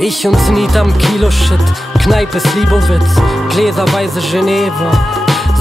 Ich und Sneed am Kilo-Shit, Kneipe Slibowitz, gläserweise Geneva,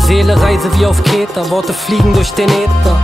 Seele reise wie auf Keter, Worte fliegen durch den Äther.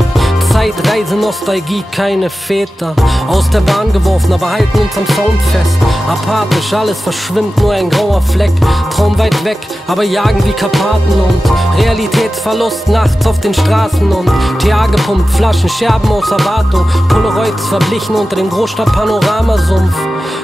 Zeitreise, Nostalgie, keine Väter. Aus der Bahn geworfen, aber halten uns am Sound fest. Apathisch, alles verschwimmt, nur ein grauer Fleck. Traum weit weg, aber jagen wie Karpaten und Realitätsverlust nachts auf den Straßen und TA gepumpt, Flaschen, Scherben aus Avato. Polaroids verblichen unter dem Großstadt-Panoramasumpf.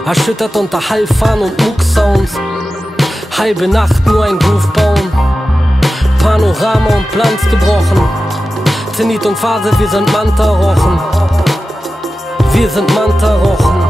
Erschüttert unter Hallfahren und Muck-Sounds. Halbe Nacht nur ein Groove bauen. Panorama und Planz gebrochen. Zenit und Phase, wir sind Manta-Rochen. Wir sind Manta-Rochen.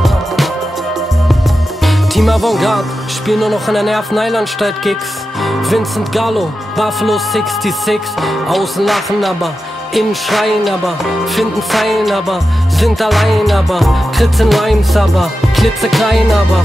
Team Avantgarde, spiel nur noch in der Nervenheilanstalt Gigs. Vincent Gallo, Buffalo 66, außen lachen aber, innen schreien aber, finden Zeilen aber, sind allein aber, kritzen Rhymes aber, klitzeklein aber.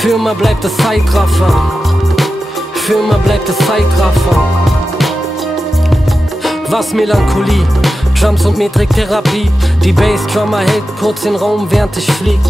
Für immer bleibt es Zeitraffer, für immer bleibt es Zeitraffer was Melancholie. Drums und Metriktherapie. Die Bassdrummer hält kurz den Raum, während ich flieg.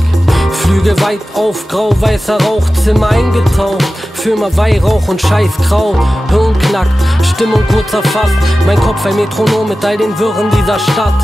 Flüge weit auf, grau-weißer Rauchzimmer eingetaucht. Firma Weihrauch und scheiß grau. Hirn knackt, Stimmung kurz erfasst. Mein Kopf ein Metronom mit all den Wirren dieser Stadt.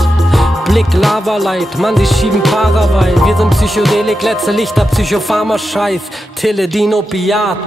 Blick Lava-Light, Mann, sie schieben Paraweil. Wir sind Psychedelik, letzte Lichter, Psychopharma-Scheiß. Teledin, Opiat.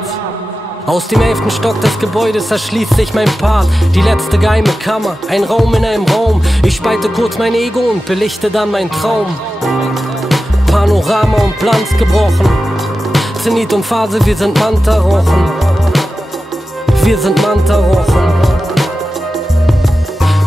Aus dem elften Stock des Gebäudes erschließt sich mein Part. Die letzte geheime Kammer, ein Raum in einem Raum. Ich spalte kurz mein Ego und belichte dann mein Traum. Panorama und Planz gebrochen. Zenit und Phase, wir sind Manta-Rochen. Wir sind Manta-Rochen.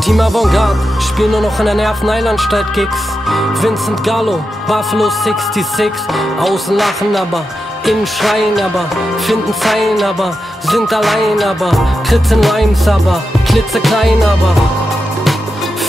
Team Avantgarde, spiel nur noch in der Nervenheilanstalt Gigs. Vincent Gallo, Buffalo 66, außen lachen aber Innen schreien aber, finden Zeilen aber, sind allein aber, kritzen Rhymes aber, klitzeklein aber.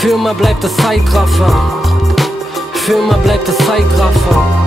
Für immer bleibt es Zeitraffer, für immer bleibt es Zeitraffer.